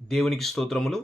దేవునికి స్తోత్రములు.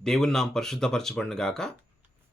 దేవుని నామ పరిశుద్ధపరచబడిన గాక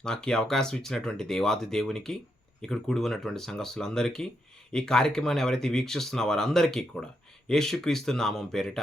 నాకు ఈ అవకాశం ఇచ్చినటువంటి దేవాది దేవునికి ఇక్కడ కూడి ఉన్నటువంటి సంఘస్థులందరికీ ఈ కార్యక్రమాన్ని ఎవరైతే వీక్షిస్తున్న వారందరికీ కూడా యేసుక్రీస్తు నామం పేరిట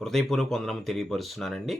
హృదయపూర్వక వందనం తెలియపరుస్తున్నానండి.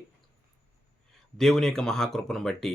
దేవుని యొక్క మహాకృపను బట్టి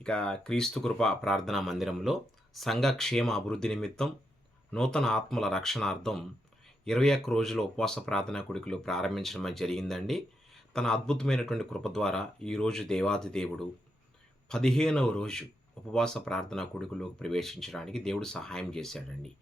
ఇక క్రీస్తు కృప ప్రార్థనా మందిరంలో సంఘ క్షేమ అభివృద్ధి నిమిత్తం నూతన ఆత్మల రక్షణార్థం ఇరవై ఒక్క రోజుల ఉపవాస ప్రార్థనా కుడికలు ప్రారంభించడం జరిగిందండి. తన అద్భుతమైనటువంటి కృప ద్వారా ఈరోజు దేవాది దేవుడు పదిహేనవ రోజు ఉపవాస ప్రార్థనా కొడుకులోకి ప్రవేశించడానికి దేవుడు సహాయం చేశాడండి.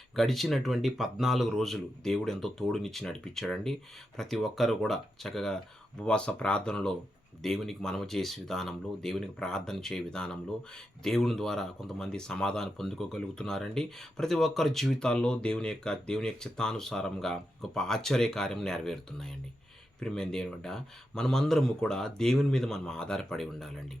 గడిచినటువంటి పద్నాలుగు రోజులు దేవుడు ఎంతో తోడునిచ్చి నడిపించాడండి. ప్రతి ఒక్కరు కూడా చక్కగా ఉపవాస ప్రార్థనలో దేవునికి మనవ చేసే విధానంలో దేవునికి ప్రార్థన చేయ విధానంలో దేవుని ద్వారా కొంతమంది సమాధానం పొందుకోగలుగుతున్నారండి. ప్రతి ఒక్కరి జీవితాల్లో దేవుని యొక్క దేవుని యొక్క చిత్తానుసారంగా గొప్ప ఆశ్చర్య కార్యం నెరవేరుతున్నాయండి. ఇప్పుడు మేము దేవుడ మనమందరము కూడా దేవుని మీద మనం ఆధారపడి ఉండాలండి.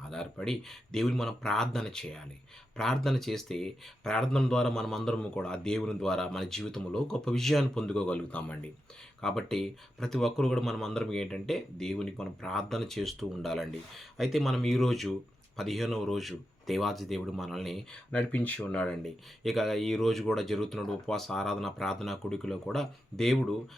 ఆధారపడి దేవుని మనం ప్రార్థన చేయాలి. ప్రార్థన చేస్తే ప్రార్థన ద్వారా మనమందరము కూడా దేవుని ద్వారా మన జీవితంలో గొప్ప విజయాన్ని పొందుకోగలుగుతామండి. కాబట్టి ప్రతి ఒక్కరు కూడా మనం అందరం ఏంటంటే దేవునికి మనం ప్రార్థన చేస్తూ ఉండాలండి. అయితే మనం ఈరోజు పదిహేనవ రోజు దేవాది దేవుడు మనల్ని నడిపించి ఉన్నాడండి. ఇక ఈ రోజు కూడా జరుగుతున్న ఉపవాస ఆరాధన ప్రార్థన కొడుకులో కూడా దేవుడు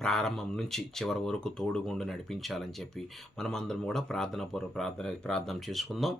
ప్రారంభం నుంచి చివరి వరకు తోడుగుండు నడిపించాలని చెప్పి మనమందరం కూడా ప్రార్థన పూర్వ ప్రార్థన ప్రార్థన చేసుకుందాం.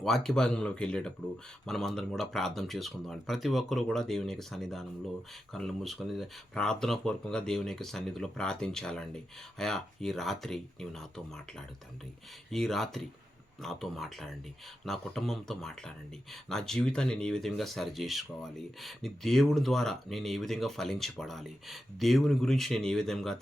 వాక్య భాగంలోకి వెళ్ళేటప్పుడు మనం అందరం కూడా ప్రార్థన చేసుకుందాం ప్రతి ఒక్కరూ కూడా దేవుని యొక్క సన్నిధానంలో కళ్ళు మూసుకొని ప్రార్థనాపూర్వకంగా దేవుని యొక్క సన్నిధిలో ప్రార్థించాలండి. అయా ఈ రాత్రి నీవు నాతో మాట్లాడు తండ్రి. ఈ రాత్రి నాతో మాట్లాడండి నా కుటుంబంతో మాట్లాడండి నా జీవితాన్ని నేను ఏ విధంగా సరి చేసుకోవాలి నీ దేవుని ద్వారా నేను ఏ విధంగా ఫలించబడాలి దేవుని గురించి నేను ఏ విధంగా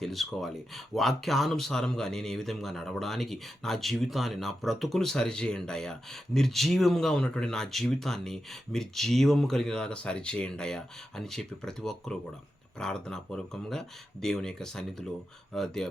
తెలుసుకోవాలి వాక్యానుసారంగా నేను ఏ విధంగా నడవడానికి నా జీవితాన్ని నా బ్రతుకును సరిచేయండి అయ్యా. నిర్జీవంగా ఉన్నటువంటి నా జీవితాన్ని మీరు జీవము కలిగేలాగా సరిచేయండి అయ్యా అని చెప్పి ప్రతి ఒక్కరూ కూడా ప్రార్థనాపూర్వకంగా దేవుని యొక్క సన్నిధిలో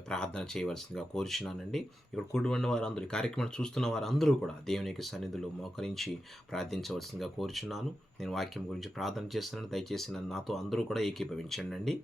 ప్రార్థన చేయవలసిందిగా కోరుచున్నానండి. ఇక్కడ కూడి ఉన్న వారందరూ కార్యక్రమం చూస్తున్న వారందరూ కూడా దేవుని యొక్క సన్నిధిలో మోకరించి ప్రార్థించవలసిందిగా కోరుచున్నాను. నేను వాక్యం గురించి ప్రార్థన చేస్తున్నాను. దయచేసి నన్ను నాతో అందరూ కూడా ఏకీభవించండి అండి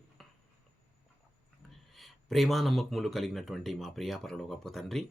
ప్రేమా నమ్మకములు కలిగినటువంటి మా ప్రియాపరలో తండ్రి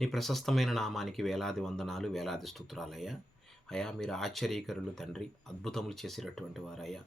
నీ ప్రశస్తమైన నామానికి వేలాది వందనాలు వేలాది స్తోత్రాలయ్యా. అయా మీరు ఆశ్చర్యకరులు తండ్రి అద్భుతములు చేసేటటువంటి వారయ్యా.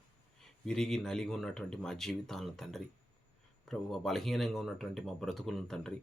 విరిగి నలిగి ఉన్నటువంటి మా జీవితాలను తండ్రి. ప్రభు బలహీనంగా ఉన్నటువంటి మా బ్రతుకులను తండ్రి.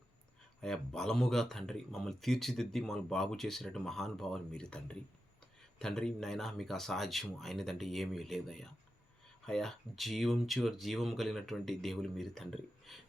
అయా బలముగా తండ్రి మమ్మల్ని తీర్చిదిద్ది మమ్మల్ని బాగు చేసినట్టు మహానుభావాలు మీరు తండ్రి. తండ్రి నాయన మీకు అసాధ్యము అయినదంటే ఏమీ లేదయ్యా. అయా జీవం చివరి జీవం కలిగినటువంటి దేవులు మీరు తండ్రి.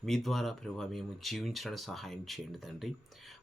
మీ ద్వారా ప్రభు మేము జీవించడానికి సహాయం చేయండి తండ్రి.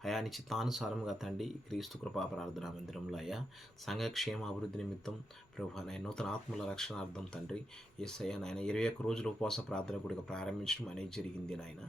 అయా నిశ్చితానుసారంగా చిత్తానుసారంగా తండ్రి క్రీస్తు కృపా ప్రార్థనా మందిరంలో అయా సంఘక్షేమ అభివృద్ధి నిమిత్తం ప్రభు నాయన నూతన ఆత్మల రక్షణార్థం తండ్రి. ఎస్ అయ్యా నాయన ఇరవై ఒక్క రోజులు ఉపవాస ప్రార్థన కూడా ప్రారంభించడం అనేది జరిగింది నాయన.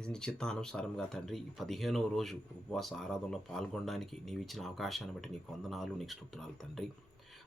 ఇది నిశ్చితానుసారంగా తండ్రి పదిహేనవ రోజు ఉపవాస ఆరాధనలో పాల్గొనడానికి నీవు ఇచ్చిన అవకాశాన్ని బట్టి నీకు వందనాలు నీకు స్తోత్రాలు తండ్రి.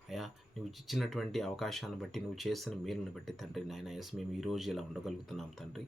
అయా నువ్వు ఇచ్చినటువంటి అవకాశాన్ని బట్టి నువ్వు చేసిన మేలుని బట్టి తండ్రి నాయన ఎస్ మేము ఈరోజు ఇలా ఉండగలుగుతున్నాం తండ్రి.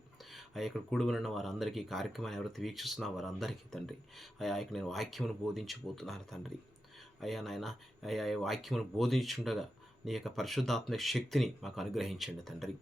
అయ్యా ఇక్కడ కూడి వారందరికీ కార్యక్రమాన్ని ఎవరైతే వీక్షిస్తున్నా వారందరికీ తండ్రి అయ్యా ఇక నేను వాక్యమును బోధించబోతున్నాను తండ్రి. అయ్యా నాయన అయ్యా వాక్యమును బోధించుండగా నీ యొక్క పరిశుద్ధాత్మక శక్తిని మాకు అనుగ్రహించండి తండ్రి.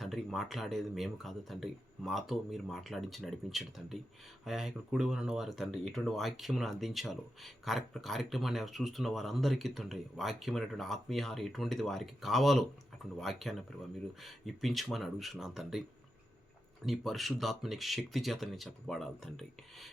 తండ్రి మాట్లాడేది మేము కాదు తండ్రి. మాతో మీరు మాట్లాడించి నడిపించండి తండ్రి. అయా ఇక్కడ కూడి ఉన్న వారు తండ్రి ఎటువంటి వాక్యమును అందించాలో కార్య కార్యక్రమాన్ని చూస్తున్న వారందరికీ తండ్రి వాక్యమైనటువంటి ఆత్మీయహారం ఎటువంటిది వారికి కావాలో అటువంటి వాక్యాన్ని మీరు ఇప్పించమని అడుగుతున్నాను తండ్రి. నీ పరిశుద్ధాత్మ నీకు శక్తి చేత నేను చెప్పబడాలి తండ్రి.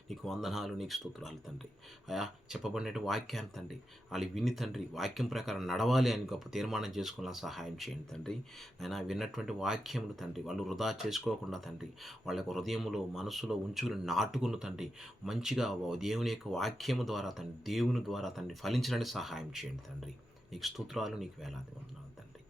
నీకు వందనాలు నీకు స్తోత్రాలు తండ్రి. అయా చెప్పబడిన వాక్యాన్ని తండ్రి వాళ్ళు విని తండ్రి వాక్యం ప్రకారం నడవాలి అని గొప్ప తీర్మానం చేసుకున్న సహాయం చేయండి తండ్రి. ఆయన విన్నటువంటి వాక్యములు తండ్రి వాళ్ళు వృధా చేసుకోకుండా తండ్రి వాళ్ళ యొక్క హృదయములో మనసులో ఉంచుకుని నాటుకుని తండ్రి మంచిగా దేవుని యొక్క వాక్యము ద్వారా తండ్రి దేవుని ద్వారా తండ్రి ఫలించడానికి సహాయం చేయండి తండ్రి. నీకు స్తోత్రాలు నీకు వేలాది వందనాలు తండ్రి.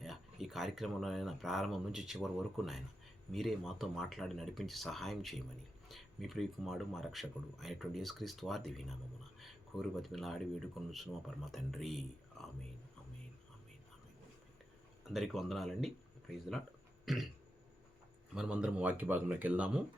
అయ్యా ఈ కార్యక్రమంలో నాయన ప్రారంభం నుంచి చివరి వరకు నాయన మీరే మాతో మాట్లాడి నడిపించి సహాయం చేయమని. మీ ప్రియ కుమారుడు మా రక్షకుడు అయినటువంటి యేసుక్రీస్తు వారి దివ్యనామమున కోరు బతిమిలాడి వేడుకొని మా పరమ తండ్రి. Amen amen amen amen. అందరికీ వందనాలండి. ప్రైజ్ లాట్ మనమందరం వాక్య భాగంలోకి వెళ్దాము.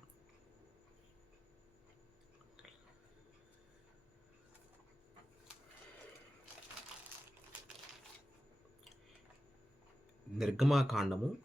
నిర్గమాకాండము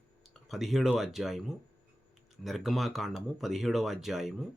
పదిహేడవ అధ్యాయము నిర్గమాకాండము పదిహేడవ అధ్యాయము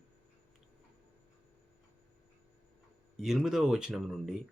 ఎనిమిదవ వచనం నుండి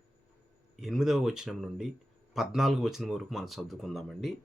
ఎనిమిదవ వచనం నుండి పద్నాలుగు వచనం వరకు మనం చదువుకుందామండి.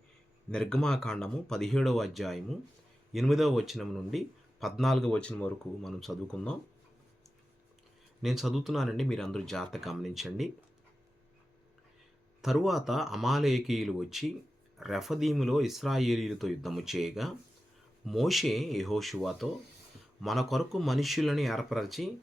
నిర్గమాకాండము పదిహేడవ అధ్యాయము ఎనిమిదవ వచనం నుండి పద్నాలుగవ వచనం వరకు మనం చదువుకుందాం. నేను చదువుతున్నానండి మీరు అందరూ జాగ్రత్త గమనించండి. తరువాత అమాలేకీయులు వచ్చి రెఫదీములో ఇస్రాయేలీలతో యుద్ధము చేయగా మోషే యెహోషువతో మన కొరకు మనుష్యులను ఏర్పరచి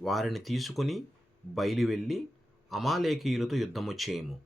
వారిని తీసుకొని బయలు వెళ్ళి అమాలేకీయులతో యుద్ధము చేయము.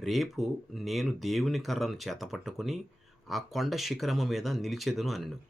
రేపు నేను దేవుని కర్రను చేతపట్టుకుని ఆ కొండ శిఖరము మీద నిలిచెదను అనిను.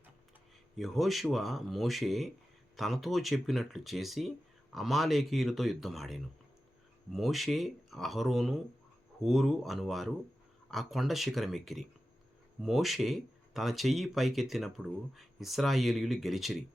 యహోశివ మోషే తనతో చెప్పినట్లు చేసి అమాలేకీయులతో యుద్ధమాడాను. మోషే అహరోను హూరు అనువారు ఆ కొండ శిఖరం ఎక్కిరి మోషే తన చెయ్యి పైకెత్తినప్పుడు ఇస్రాయేలీయులు గెలిచిరి.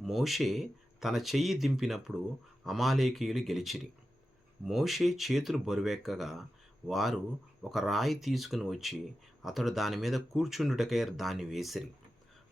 మోషే తన చెయ్యి దింపినప్పుడు అమాలేకీయులు గెలిచిరి. మోషే చేతులు బరువెక్కగా వారు ఒక రాయి తీసుకుని వచ్చి అతడు దాని మీద కూర్చుండుటకై దాన్ని వేసిరి.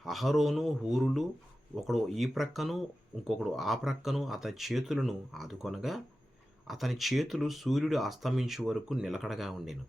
అహరోను హూరులు ఒకడు ఈ ప్రక్కను ఇంకొకడు ఆ ప్రక్కను అతని చేతులను ఆదుకొనగా అతని చేతులు సూర్యుడు అస్తమించే వరకు నిలకడగా ఉండెను.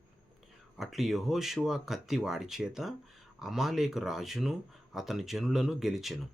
అట్లు యహోశివ కత్తి వాడి చేత అమాలేకు రాజును అతని జనులను గెలిచెను.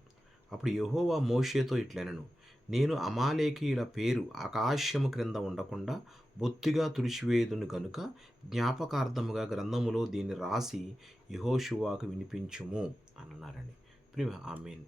అప్పుడు యహోవా మోషేతో ఇట్లనను నేను అమాలేకీయుల పేరు ఆకాశము క్రింద ఉండకుండా బొత్తిగా తుడిచివేయుదును గనుక జ్ఞాపకార్థముగా గ్రంథములో దీన్ని రాసి యహోషువాకు వినిపించుము అన్నారండి ప్రిమ ఆమెన్.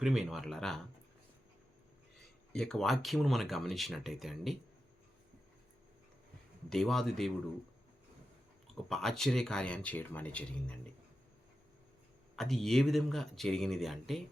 ప్రిమేన్ వర్లారా ఈ యొక్క వాక్యమును మనం గమనించినట్టయితే అండి దేవాది దేవుడు ఒక ఆశ్చర్య కార్యాన్ని చేయడం అనేది జరిగిందండి. అది ఏ విధంగా జరిగినది అంటే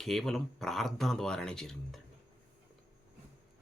కేవలం ప్రార్థన ద్వారానే జరిగిందండి.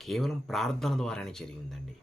కేవలం ప్రార్థన ద్వారానే జరిగిందండి.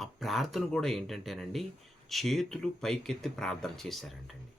ఆ ప్రార్థన కూడా ఏంటంటేనండి చేతులు పైకెత్తి ప్రార్థన చేశారంటండి.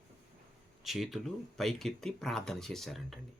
చేతులు పైకెత్తి ప్రార్థన చేశారంటండి.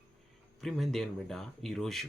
ప్రియమైన దేవుని బిడ్డ ఈరోజు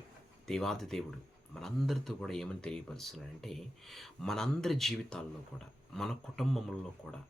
దేవాది దేవుడు మనందరితో కూడా ఏమని తెలియపరుస్తున్నాడంటే మనందరి జీవితాల్లో కూడా మన కుటుంబంలో కూడా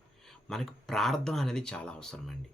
మనకు ప్రార్థన అనేది చాలా అవసరమండి.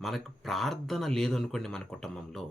మనకు ప్రార్థన లేదనుకోండి మన కుటుంబంలో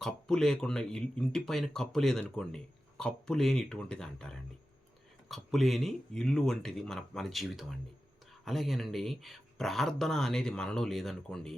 కప్పు లేకుండా ఇంటి పైన కప్పు లేదనుకోండి కప్పు లేని ఇటువంటిది అంటారండి. కప్పు లేని ఇల్లు వంటిది మన మన జీవితం అండి. అలాగేనండి ప్రార్థన అనేది మనలో లేదనుకోండి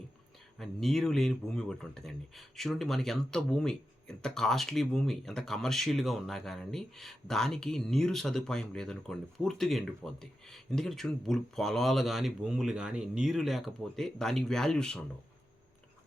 నీరు లేని భూమి ఒకటి ఉంటుందండి. చూడండి మనకి ఎంత భూమి ఎంత కాస్ట్లీ భూమి ఎంత కమర్షియల్గా ఉన్నా కానండి దానికి నీరు సదుపాయం లేదనుకోండి పూర్తిగా ఎండిపోద్ది. ఎందుకంటే చూడండి బుల్ పొలాలు కానీ భూములు కానీ నీరు లేకపోతే దానికి వాల్యూస్ ఉండవు.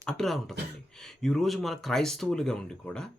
అటులా ఉంటుందండి. ఈరోజు మన క్రైస్తవులుగా ఉండి కూడా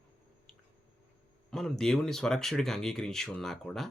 మనం దేవుని స్వరక్షుడిగా అంగీకరించి ఉన్నా కూడా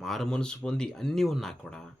మారు మనసు పొంది అన్నీ ఉన్నా కూడా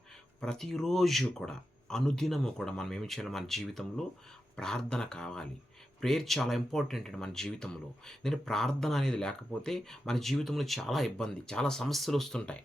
ప్రతిరోజు కూడా అనుదినము కూడా మనం ఏమి చేయాలి? మన జీవితంలో ప్రార్థన కావాలి. ప్రేయర్ చాలా ఇంపార్టెంట్ అండి మన జీవితంలో. నేను ప్రార్థన అనేది లేకపోతే మన జీవితంలో చాలా ఇబ్బంది చాలా సమస్యలు వస్తుంటాయి.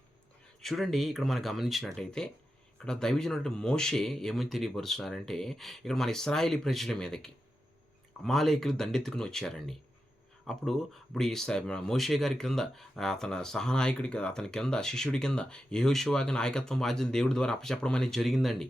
చూడండి ఇక్కడ మనం గమనించినట్టయితే ఇక్కడ దైవజనుడు మోషే ఏమని తెలియపరుస్తున్నారంటే ఇక్కడ మన ఇస్రాయేలీ ప్రజల మీదకి అమాలేకులు దండెత్తుకుని వచ్చారండి. అప్పుడు ఇప్పుడు ఈ స- మన మోషే గారి కింద అతని సహనాయకుడి అతని కింద శిష్యుడి కింద యహోశివాకి నాయకత్వం బాధ్యత దేవుడి ద్వారా అప్పచెప్పడం అనేది జరిగిందండి.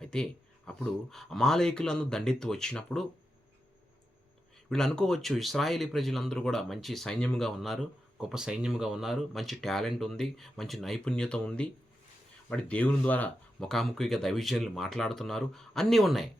అయితే అప్పుడు అమాలేకులందరూ దండెత్తి వచ్చినప్పుడు వీళ్ళు అనుకోవచ్చు ఇస్రాయేలీ ప్రజలందరూ కూడా మంచి సైన్యముగా ఉన్నారు గొప్ప సైన్యముగా ఉన్నారు మంచి టాలెంట్ ఉంది మంచి నైపుణ్యత ఉంది. మరి దేవుని ద్వారా ముఖాముఖిగా దైవజనులు మాట్లాడుతున్నారు అన్నీ ఉన్నాయి.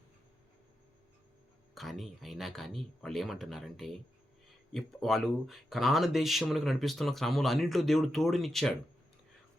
కానీ అయినా కానీ వాళ్ళు ఏమంటున్నారంటే ఇప్- వాళ్ళు కనాన దేశములకు నడిపిస్తున్న క్రమంలో అన్నింటిలో దేవుడు తోడునిచ్చాడు.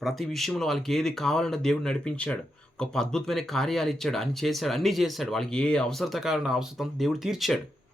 ప్రతి విషయంలో వాళ్ళకి ఏది కావాలన్నా దేవుడు నడిపించాడు. గొప్ప అద్భుతమైన కార్యాలు ఇచ్చాడు అన్ని చేశాడు అన్నీ చేశాడు. వాళ్ళకి ఏ అవసరత కావాలన్నా అవసరం దేవుడు తీర్చాడు.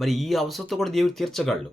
మరి ఈ అవసరత కూడా దేవుడు తీర్చగలడు.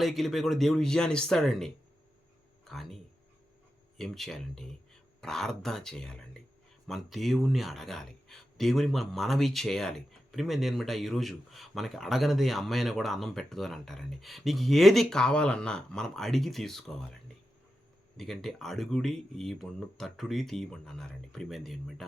వెళ్ళిపోయి కూడా దేవుడు విజయాన్ని ఇస్తాడండి. కానీ ఏం చేయాలంటే ప్రార్థన చేయాలండి. మన దేవుణ్ణి అడగాలి. దేవుని మనం మనవి చేయాలి. ప్రియమైన ఏంటంటే ఈరోజు మనకి అడగనిదే అమ్మాయిని కూడా అన్నం పెట్టదు అని అంటారండి. నీకు ఏది కావాలన్నా మనం అడిగి తీసుకోవాలండి. ఎందుకంటే అడుగుడి ఈ బొండు తట్టుడి తీయబండి అన్నారండి. ప్రియమైన దేవుని బిడ్డ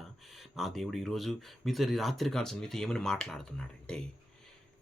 నా దేవుడు ఈరోజు మీతో రాత్రి కాల్సిన మీతో ఏమని మాట్లాడుతున్నాడంటే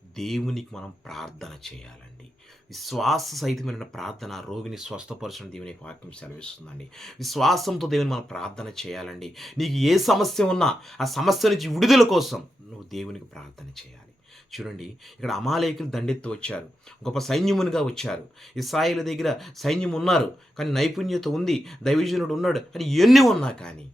దేవునికి మనం ప్రార్థన చేయాలండి. విశ్వాస సహితమైన ప్రార్థన రోగిని స్వస్థపరచడం దేవుని యొక్క వాక్యం సెలవిస్తుందండి. విశ్వాసంతో దేవుని మనం ప్రార్థన చేయాలండి. నీకు ఏ సమస్య ఉన్నా ఆ సమస్య నుంచి విడుదల కోసం నువ్వు దేవునికి ప్రార్థన చేయాలి. చూడండి ఇక్కడ అమాలేకుని దండెత్తి వచ్చారు. గొప్ప సైన్యమునిగా వచ్చారు. ఇస్రాయిల దగ్గర సైన్యం ఉన్నారు కానీ నైపుణ్యత ఉంది దైవజనుడు ఉన్నాడు అని ఎన్ని ఉన్నా కానీ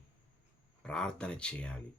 ప్రార్థన చేయాలి.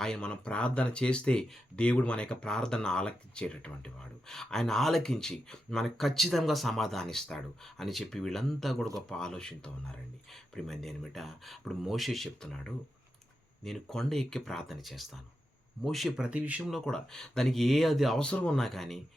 ఆయన మనం ప్రార్థన చేస్తే దేవుడు మన యొక్క ప్రార్థన ఆలకించేటటువంటి వాడు. ఆయన ఆలకించి మనకు ఖచ్చితంగా సమాధానిస్తాడు అని చెప్పి వీళ్ళంతా కూడా గొప్ప ఆలోచనతో ఉన్నారండి. ఇప్పుడు దేని బిడ్డ ఇప్పుడు మోషే చెప్తున్నాడు నేను కొండ ఎక్కి ప్రార్థన చేస్తాను. మోసే ప్రతి విషయంలో కూడా దానికి ఏ అది అవసరం ఉన్నా కానీ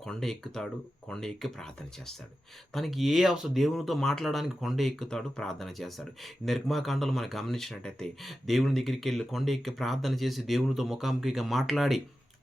కొండ ఎక్కుతాడు కొండ ఎక్కి ప్రార్థన చేస్తాడు. తనకి ఏ అవసరం దేవునితో మాట్లాడడానికి కొండ ఎక్కుతాడు ప్రార్థన చేస్తాడు. నిర్మాకాండలు మనం గమనించినట్టయితే దేవుని దగ్గరికి వెళ్ళి కొండ ఎక్కి ప్రార్థన చేసి దేవునితో ముఖాముఖిగా మాట్లాడి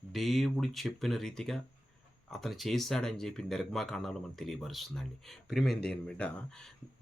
దేవుడు చెప్పిన రీతిగా అతను చేశాడని చెప్పి నిర్మాకాండంలో మనం తెలియపరుస్తుందండి. ప్రియమైన దేవుని బిడ్డ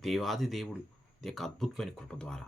దేవాది దేవుడు యొక్క అద్భుతమైన కృప ద్వారా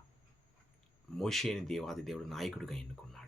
మోషేని దేవాది దేవుడు నాయకుడిగా ఎన్నుకున్నాడు.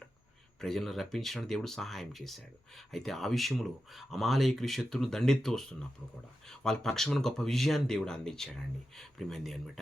ప్రజలను రప్పించడానికి దేవుడు సహాయం చేశాడు. అయితే ఆ విషయంలో అమాలయకులు శత్రులు దండెత్తు వస్తున్నప్పుడు కూడా వాళ్ళ పక్షమున గొప్ప విజయాన్ని దేవుడు అందించాడండి. ప్రియమైంది అనమాట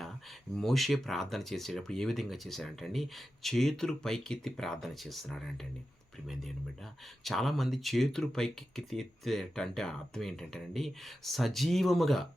మోషే ప్రార్థన చేసేటప్పుడు ఏ విధంగా చేశాడంటండి? చేతులు పైకెత్తి ప్రార్థన చేస్తున్నాడంటండి. ప్రియమైంది అనమాట చాలామంది చేతులు పైకి ఎత్తే అంటే అర్థం ఏంటంటేనండి సజీవముగా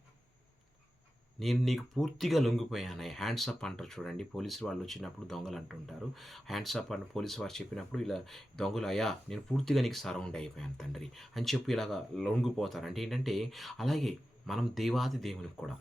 నేను నీకు పూర్తిగా లొంగిపోయాను. హ్యాండ్స్ అప్ అంటారు చూడండి. పోలీసు వాళ్ళు వచ్చినప్పుడు దొంగలు అంటుంటారు. హ్యాండ్స్ అప్ అని పోలీసు వారు చెప్పినప్పుడు ఇలా దొంగలు అయ్యా నేను పూర్తిగా నీకు సరౌండ్ అయిపోయాను తండ్రి అని చెప్పి ఇలాగ లొంగిపోతారు. అంటే ఏంటంటే అలాగే మనం దేవాది దేవునికి కూడా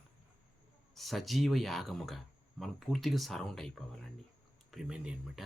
సజీవ యాగముగా మనం పూర్తిగా సరౌండ్ అయిపోవాలండి. ప్రియమైంది అనమాట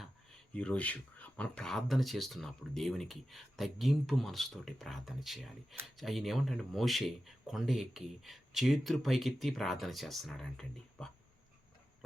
ఈరోజు మనం ప్రార్థన చేస్తున్నప్పుడు దేవునికి తగ్గింపు మనసుతోటి ప్రార్థన చేయాలి. ఆయన ఏమంటే మోషే కొండ ఎక్కి చేతులు పైకెత్తి ప్రార్థన చేస్తున్నాడు అంటండి బా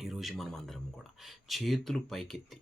ఈరోజు మనం అందరం కూడా చేతులు పైకెత్తి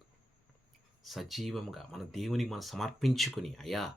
సజీవంగా మన దేవునికి మనం సమర్పించుకుని అయ్యా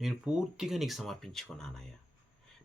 నేను పూర్తిగా నీకు సమర్పించుకున్నానయ్యా.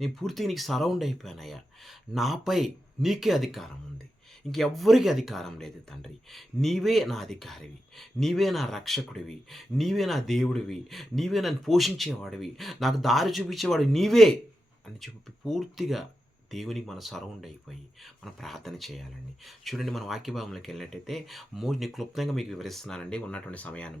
నేను పూర్తిగా నీకు సరౌండ్ అయిపోయానయ్యా. నాపై నీకే అధికారం ఉంది. ఇంకెవ్వరికి అధికారం లేదు తండ్రి. నీవే నా అధికారివి. నీవే నా రక్షకుడివి. నీవే నా దేవుడివి. నీవే నన్ను పోషించేవాడివి. నాకు దారి చూపించేవాడు నీవే అని చెప్పి పూర్తిగా దేవునికి మన సరౌండ్ అయిపోయి మనం ప్రార్థన చేయాలండి. చూడండి మన వాక్యభావంలోకి వెళ్ళినట్టయితే మో క్లుప్తంగా మీకు వివరిస్తున్నానండి. ఉన్నటువంటి సమయాన్ని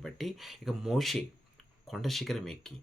బట్టి ఇక మోషే కొండ శిఖరం ఎక్కి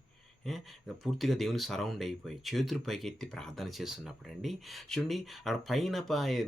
పూర్తిగా దేవునికి సరౌండ్ అయిపోయి చేతులు పైకి ఎత్తి ప్రార్థన చేస్తున్నప్పుడు అండి చూడండి అక్కడ పైన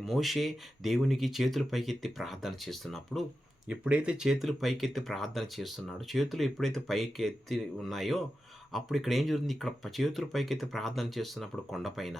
మోషే దేవునికి చేతులు పైకి ఎత్తి ప్రార్థన చేస్తున్నప్పుడు ఎప్పుడైతే చేతులు పైకెత్తి ప్రార్థన చేస్తున్నాడో చేతులు ఎప్పుడైతే పైకి ఎత్తి ఉన్నాయో అప్పుడు ఇక్కడ ఏం జరుగుతుంది? ఇక్కడ చేతులు పైకెత్తి ప్రార్థన చేస్తున్నప్పుడు కొండపైన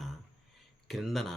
క్రిందన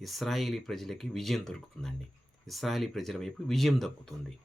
ఇస్రాయేలీ ప్రజలకి విజయం దొరుకుతుందండి. ఇస్రాయేలీ ప్రజల వైపు విజయం దక్కుతుంది.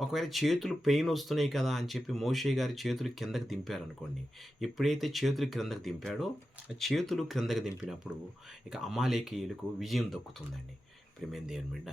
ఒకవేళ చేతులు పెయిన్ వస్తున్నాయి కదా అని చెప్పి మోషే గారి చేతులు కిందకి దింపారు అనుకోండి ఎప్పుడైతే చేతులు క్రిందకి దింపాడో ఆ చేతులు క్రిందకి దింపినప్పుడు ఇక అమాలేకీయులకు విజయం దక్కుతుందండి. ప్రేమేం దేవుని బిడ్డ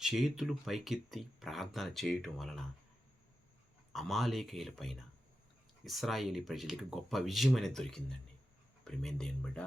చేతులు పైకెత్తి ప్రార్థన చేయటం వలన అమాలేకీయుల పైన ఇస్రాయేలీ ప్రజలకి గొప్ప విజయం అనేది దొరికిందండి. ప్రేమేం దేవుని బిడ్డ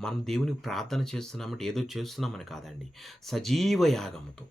మనం దేవునికి ప్రార్థన చేస్తున్నామంటే ఏదో చేస్తున్నామని కాదండి. సజీవ యాగముతో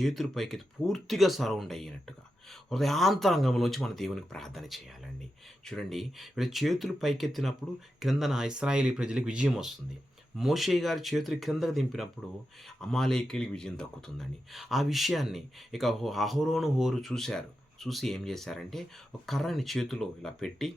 చేతులు పైకెత్తి పూర్తిగా సరౌండ్ అయ్యినట్టుగా హృదయాంతరంగంలోంచి మన దేవునికి ప్రార్థన చేయాలండి. చూడండి వీళ్ళ చేతులు పైకెత్తినప్పుడు క్రిందన ఇస్రాయేలీ ప్రజలకు విజయం వస్తుంది. మోషే గారి చేతులు క్రిందకు దింపినప్పుడు అమాలేకేలి విజయం దక్కుతుందండి. ఆ విషయాన్ని ఇక హో- హోరు చూశారు. చూసి ఏం చేశారంటే ఒక కర్రని చేతిలో ఇలా పెట్టి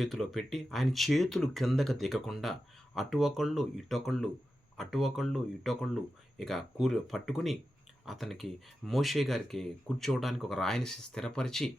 చేతిలో పెట్టి ఆయన చేతులు క్రిందకు దిగకుండా అటు ఒకళ్ళు ఇటొకళ్ళు అటు ఒకళ్ళు ఇటొకళ్ళు ఇక కూర పట్టుకుని అతనికి మోషే గారికి కూర్చోవడానికి ఒక రాయిని స్థిరపరిచి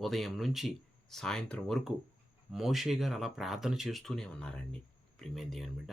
ఉదయం నుంచి సాయంత్రం వరకు మోషే గారు అలా ప్రార్థన చేస్తూనే ఉన్నారండి. ప్రియమైన దేవుని బిడ్డ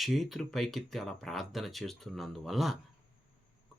చేతులు పైకెత్తి అలా ప్రార్థన చేస్తున్నందువల్ల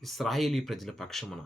ఇస్రాయేలీ ప్రజల పక్షమున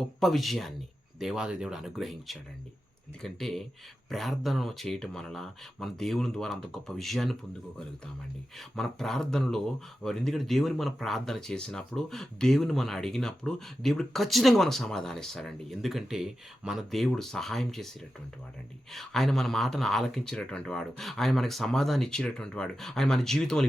గొప్ప విజయాన్ని దేవాది దేవుడు అనుగ్రహించాడండి. ఎందుకంటే ప్రార్థన చేయటం వలన మన దేవుని ద్వారా అంత గొప్ప విజయాన్ని పొందుకోగలుగుతామండి. మన ప్రార్థనలో వారు ఎందుకంటే దేవుని మనం ప్రార్థన చేసినప్పుడు దేవుని మనం అడిగినప్పుడు దేవుడు ఖచ్చితంగా మనకు సమాధానం ఇస్తాడండి. ఎందుకంటే మన దేవుడు సహాయం చేసేటటువంటి వాడండి. ఆయన మన మాటను ఆలకించేటటువంటి వాడు ఆయన మనకు సమాధానం ఇచ్చేటటువంటి వాడు ఆయన మన జీవితంలో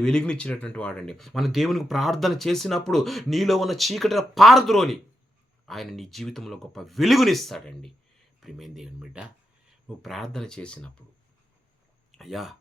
వెలుగునిచ్చేటటువంటి వాడండి. మన దేవునికి ప్రార్థన చేసినప్పుడు నీలో ఉన్న చీకటి పారద్రోలి. ఆయన నీ జీవితంలో గొప్ప వెలుగునిస్తాడండి. ప్రియమైన దేవుని బిడ్డ నువ్వు ప్రార్థన చేసినప్పుడు అయ్యా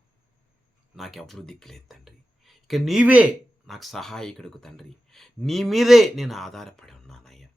నాకెవరు దిక్కులేదు తండ్రి. ఇక నీవే నాకు సహాయకుడుకు తండ్రి. నీ మీదే నేను ఆధారపడి ఉన్నానయ్యా.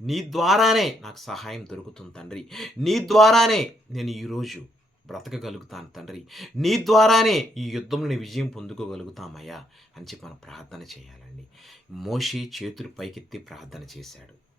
నీ ద్వారానే నాకు సహాయం దొరుకుతుంది తండ్రి. నీ ద్వారానే నేను ఈరోజు బ్రతకగలుగుతాను తండ్రి. నీ ద్వారానే ఈ యుద్ధంలో విజయం పొందుకోగలుగుతామయ్యా అని చెప్పి మనం ప్రార్థన చేయాలండి. మోషే చేతులు పైకెత్తి ప్రార్థన చేశాడు.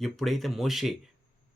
ఎప్పుడైతే మోషే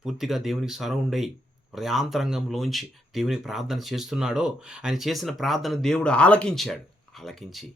పూర్తిగా దేవునికి సరౌండ్ అయ్యి హృదయాంతరంగంలోంచి దేవునికి ప్రార్థన చేస్తున్నాడో ఆయన చేసిన ప్రార్థన దేవుడు ఆలకించాడు. ఆలకించి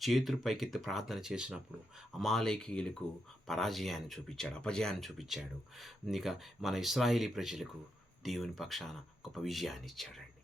చేతులు పైకెత్తి ప్రార్థన చేసినప్పుడు అమాలేకీయులకు పరాజయాన్ని చూపించాడు అపజయాన్ని చూపించాడు. ఇక మన ఇస్రాయేలీ ప్రజలకు దేవుని పక్షాన గొప్ప విజయాన్ని ఇచ్చాడండి.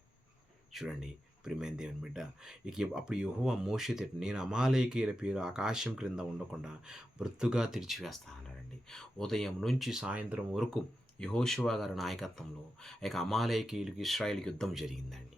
చూడండి ప్రిమేన్ దేవుని బిడ్డ ఇక అప్పుడు యెహోవా మోషే తిట్టు నేను అమాలేకీయుల పేరు ఆకాశం క్రింద ఉండకుండా మృత్తుగా తెరిచివేస్తానన్నాడండి ఉదయం నుంచి సాయంత్రం వరకు యహోశివా గారి నాయకత్వంలో ఇక అమాలేకీయులకి ఇస్రాయిల్కి యుద్ధం జరిగిందండి.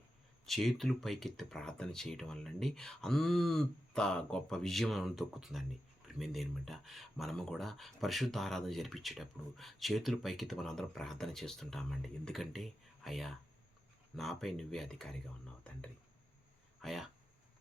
చేతులు పైకెత్తి ప్రార్థన చేయడం వల్లండి అంత గొప్ప విజయం మనం తొక్కుతుందండి మేము దేని మనము కూడా పరిశుద్ధ ఆరాధన జరిపించేటప్పుడు చేతులు పైకెత్తి మనం అందరం ప్రార్థన చేస్తుంటామండి. ఎందుకంటే అయ్యా నాపై నువ్వే అధికారిగా ఉన్నావు తండ్రి. అయ్యా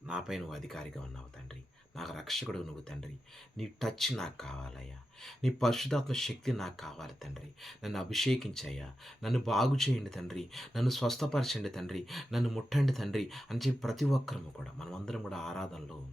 నాపై నువ్వు అధికారిగా ఉన్నావు తండ్రి. నాకు రక్షకుడు నువ్వు తండ్రి. నీ టచ్ నాకు కావాలయ్యా. నీ పరిశుధాత్మ శక్తి నాకు కావాలి తండ్రి. నన్ను అభిషేకించయ్యా. నన్ను బాగు చేయండి తండ్రి. నన్ను స్వస్థపరచండి తండ్రి. నన్ను ముట్టండి తండ్రి అని చెప్పి ప్రతి ఒక్కరము కూడా మనమందరం కూడా ఆరాధనలో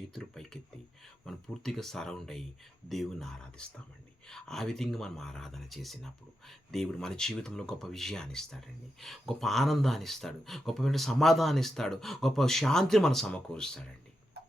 చేతులు పైకెత్తి మనం పూర్తిగా సరౌండ్ అయ్యి దేవుని ఆరాధిస్తామండి. ఆ విధంగా మనం ఆరాధన చేసినప్పుడు దేవుడు మన జీవితంలో గొప్ప విజయాన్ని ఇస్తాడండి. గొప్ప ఆనందాన్ని ఇస్తాడు. గొప్ప సమాధానం ఇస్తాడు. గొప్ప శాంతిని మనం సమకూరుస్తాడండి.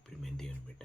ఇప్పుడు దేవుని బిడ్డ?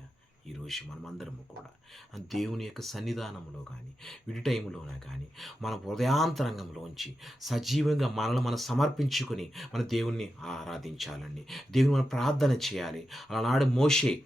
ఈరోజు మనమందరము కూడా దేవుని యొక్క సన్నిధానంలో కానీ విడి టైంలోన కానీ మన హృదయాంతరంగంలోంచి సజీవంగా మనల్ని మనం సమర్పించుకొని మన దేవుణ్ణి ఆరాధించాలండి. దేవుని మనం ప్రార్థన చేయాలి. అలానాడు మోషే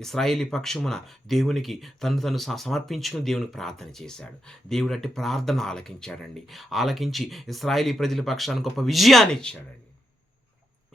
ఇస్రాయేలీ పక్షమున దేవునికి తను తను సమర్పించుకుని దేవునికి ప్రార్థన చేశాడు. దేవుడు అంటే ప్రార్థన ఆలకించాడండి. ఆలకించి ఇస్రాయేలీ ప్రజల పక్షాన్ని గొప్ప విజయాన్ని ఇచ్చాడండి.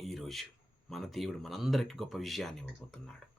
ఈరోజు మన దేవుడు మనందరికీ గొప్ప విజయాన్ని ఇవ్వబోతున్నాడు.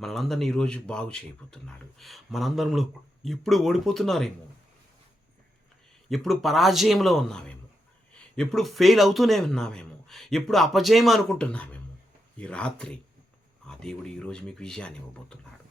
మనలందరినీ ఈరోజు బాగు చేయబోతున్నాడు. మనందరంలో ఎప్పుడు ఓడిపోతున్నారేమో. ఎప్పుడు పరాజయంలో ఉన్నామేమో. ఎప్పుడు ఫెయిల్ అవుతూనే ఉన్నామేమో. ఎప్పుడు అపజయం అనుకుంటున్నామేమో. ఈ రాత్రి ఆ దేవుడు ఈరోజు మీకు విజయాన్ని ఇవ్వబోతున్నాడు.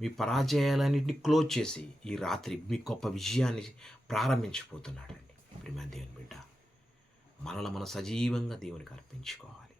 మీ పరాజయాలన్నింటినీ క్లోజ్ చేసి ఈ రాత్రి మీ గొప్ప విజయాన్ని ప్రారంభించిపోతున్నాడండి ప్రియమైన దేవుని బిడ్డ మనలో మన సజీవంగా దేవునికి అర్పించుకోవాలి.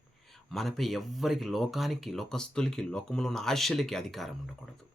మనపై ఎవ్వరికి లోకానికి లోకస్తులకి లోకంలో ఉన్న ఆశలకి అధికారం ఉండకూడదు.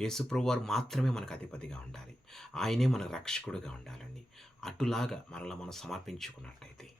యేసుప్రభు వారు మాత్రమే మనకు అధిపతిగా ఉండాలి. ఆయనే మన రక్షకుడుగా ఉండాలండి. అటులాగా మనల్ని మనం సమర్పించుకున్నట్టయితే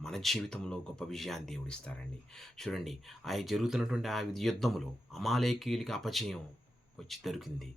మన జీవితంలో గొప్ప విజయాన్ని దేవుడిస్తారండి చూడండి ఆ జరుగుతున్నటువంటి ఆ యుద్ధములో అమాలేకీయులకి అపజయం వచ్చి దొరికింది.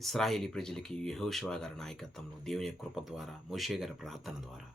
ఇస్రాయేలీ ప్రజలకి యెహోషువ గారి నాయకత్వంలో దేవుని కృప ద్వారా మోషే గారి ప్రార్థన ద్వారా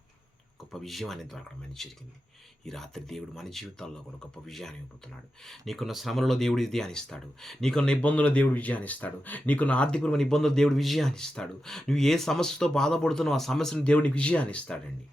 గొప్ప విజయం అనేది దొరకడం అనేది జరిగింది. ఈ రాత్రి దేవుడు మన జీవితాల్లో కూడా గొప్ప విజయాన్ని ఇవ్వబోతున్నాడు. నీకున్న శ్రమలలో దేవుడు విజయాన్ని ఇస్తాడు నీకున్న ఇబ్బందుల్లో దేవుడు విజయాన్ని ఇస్తాడు నీకున్న ఆర్థికపరమైన ఇబ్బందులు దేవుడు విజయాన్ని ఇస్తాడు నువ్వు ఏ సమస్యతో బాధపడుతున్నావు ఆ సమస్యను దేవుడికి విజయాన్ని ఇస్తాడండి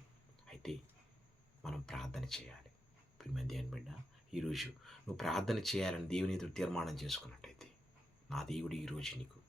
అయితే మనం ప్రార్థన చేయాలి. ప్రిమంది అని బిడ్డ ఈరోజు నువ్వు ప్రార్థన చేయాలని దేవుని ఎదురు తీర్మానం చేసుకున్నట్టయితే నా దేవుడు ఈరోజు నీకు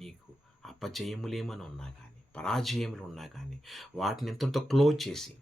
నీకు అపజయములేమని ఉన్నా కానీ పరాజయములు ఉన్నా కానీ వాటిని ఎంతటితో క్లోజ్ చేసి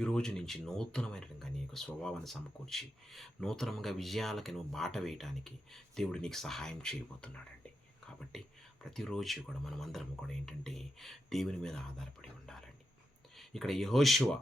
ఈరోజు రోజు నుంచి నూతనమైనగా నీ యొక్క స్వభావాన్ని సమకూర్చి నూతనంగా విజయాలకి నువ్వు బాట వేయటానికి దేవుడు నీకు సహాయం చేయబోతున్నాడండి. కాబట్టి ప్రతిరోజు కూడా మనం అందరం కూడా ఏంటంటే దేవుని మీద ఆధారపడి ఉండాలండి. ఇక్కడ యహోశివ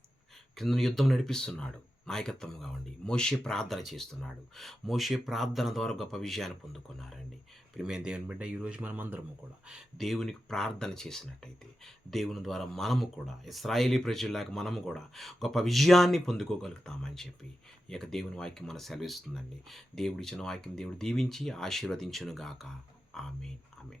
క్రింద యుద్ధం నడిపిస్తున్నాడు. నాయకత్వంగా ఉండి మోషే ప్రార్థన చేస్తున్నాడు. మోషే ప్రార్థన ద్వారా గొప్ప విజయాన్ని పొందుకున్నారండి. ప్రిమే దేవుని బిడ్డ ఈరోజు మనం అందరము కూడా దేవునికి ప్రార్థన చేసినట్టయితే దేవుని ద్వారా మనము కూడా ఇస్రాయేలీ ప్రజల్లాగా మనము కూడా గొప్ప విజయాన్ని పొందుకోగలుగుతామని చెప్పి ఈ యొక్క దేవుని వాక్యం మన సెలవిస్తుందండి. దేవుడు ఇచ్చిన వాక్యం దేవుడు దీవించి ఆశీర్వదించునుగాక. Amen amen.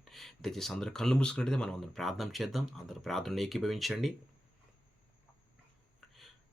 దయచేసి అందరూ కళ్ళు మూసుకున్నట్టయితే మనం అందరం ప్రార్థన చేద్దాం. అందరూ ప్రార్థనలు ఏకీభవించండి.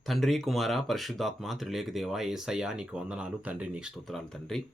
తండ్రి కుమార పరిశుద్ధాత్మ త్రిలేకదేవ ఏసయ్య నీకు వందనాలు. తండ్రి నీకు స్తోత్రాలు తండ్రి.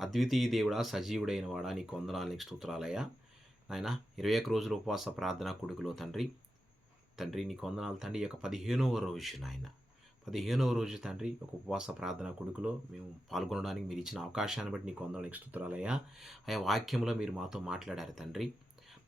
అద్వితీయ దేవుడా సజీవుడైన వాడా నీకు వందనాలు నీకు స్తోత్రాలయ్యా. నాయన ఇరవై ఒక రోజుల ఉపవాస ప్రార్థన కొడుకులో తండ్రి. తండ్రి నీకు వందనాలు. తండ్రి ఈ యొక్క పదిహేనవ రోజు నాయన. పదిహేనవ రోజు తండ్రి ఒక ఉపవాస ప్రార్థన కొడుకులో మేము పాల్గొనడానికి మీరు ఇచ్చిన అవకాశాన్ని బట్టి నీకు వందనాలు నీకు స్తోత్రాలయ్యా. ఆయా వాక్యంలో మీరు మాతో మాట్లాడారు తండ్రి.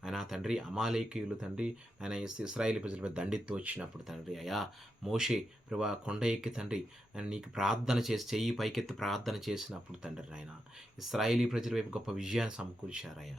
ఆయన తండ్రి అమాలేకీయులు తండ్రి. ఆయన ఇస్- ఇస్రాయేలీ ప్రజలపై దండెత్తి వచ్చినప్పుడు తండ్రి అయ్యా మోషే ప్రభా కొండ ఎక్కి తండ్రి ఆయన నీకు ప్రార్థన చేసి చెయ్యి పైకెత్తి ప్రార్థన చేసినప్పుడు తండ్రి ఆయన ఇస్రాయేలీ ప్రజల వైపు గొప్ప విజయాన్ని సమకూర్చారయ్యా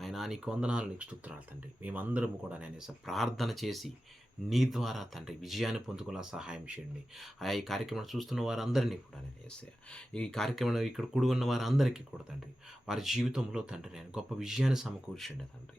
ఆయన నీకు వందనాలు నీకు స్తోత్రాలు తండ్రి. మేమందరము కూడా నేను ప్రార్థన చేసి నీ ద్వారా తండ్రి విజయాన్ని పొందుకునేలా సహాయం చేయండి. ఆ ఈ కార్యక్రమం చూస్తున్న వారందరినీ కూడా నేను వేసే ఈ కార్యక్రమంలో ఇక్కడ కూడి ఉన్న వారందరికీ కూడా తండ్రి వారి జీవితంలో తండ్రి నేను గొప్ప విజయాన్ని సమకూర్చండి తండ్రి.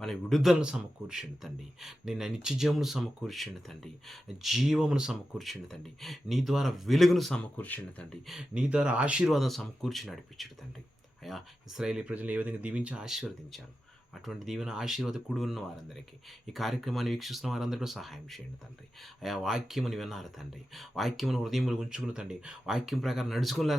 వాళ్ళ విడుదలను సమకూర్చండి తండ్రి. నేను నిత్యజమును సమకూర్చండి తండ్రి. జీవమును సమకూర్చండి తండ్రి. నీ ద్వారా వెలుగును సమకూర్చండి తండ్రి. నీ ద్వారా ఆశీర్వాదం సమకూర్చి నడిపించడు తండ్రి. అయా ఇస్రాయేలీ ప్రజలు ఏ విధంగా దీవించి ఆశీర్వదించారు? అటువంటి దీవెన ఆశీర్వాద కూడి ఉన్న వారందరికీ. ఈ కార్యక్రమాన్ని వీక్షిస్తున్న వారందరికీ సహాయం చేయండి తండ్రి. ఆయా వాక్యముని విన్నారు తండ్రి. వాక్యమును హృదయములు ఉంచుకుని తండ్రి. వాక్యం ప్రకారం నడుచుకునేలా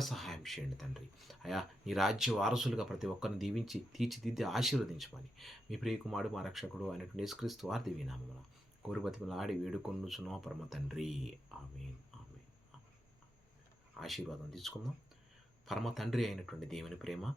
సహాయం చేయండి తండ్రి. అయా నీ రాజ్య వారసులుగా ప్రతి ఒక్కరిని దీవించి తీర్చిదిద్ది ఆశీర్వదించమని. మీ ప్రియకుమారుడు మా రక్షకుడు అయినటువంటి యేసుక్రీస్తు వారి నామమున కోరి బతిమలు ఆడి వేడుకొనుచున్నాం పరమ తండ్రి. ఆమెన్. ఆమెన్. ఆశీర్వాదం తీసుకుందాం. పరమ తండ్రి అయినటువంటి దేవుని ప్రేమ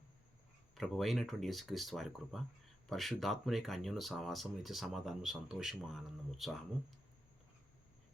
ప్రభు అయినటువంటి యేసుక్రీస్తు వారి కృప పరిశుద్ధాత్మని యొక్క అన్యోన్య సహవాసం నిత్య సమాధానం సంతోషము ఆనందం ఉత్సాహము.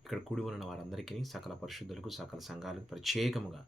ఇక్కడ కూడి ఉన్న వారందరికీ సకల పరిశుద్ధులకు సకల సంఘాలకు ప్రత్యేకముగా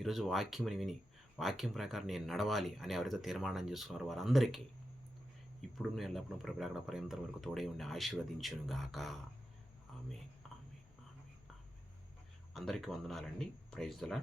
ఈరోజు వాక్యముని విని వాక్యం ప్రకారం నేను నడవాలి అని ఎవరైతే తీర్మానం చేసుకున్నారో వారందరికీ ఇప్పుడు ఎల్లప్పుడూ ప్రభు అక్కడ పర్యంతరం వరకు తోడే ఉండి ఆశీర్వదించును గాక. ఆమె ఆమె ఆమె ఆమె అందరికీ వందనాలండి. ప్రైజ్ దలా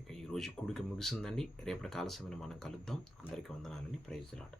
ఇక ఈరోజు కూడిక ముగిసిందండి. రేపటి కాల సమయంలో మనం కలుద్దాం. అందరికీ వందనాలని ప్రైజ్ దలాట్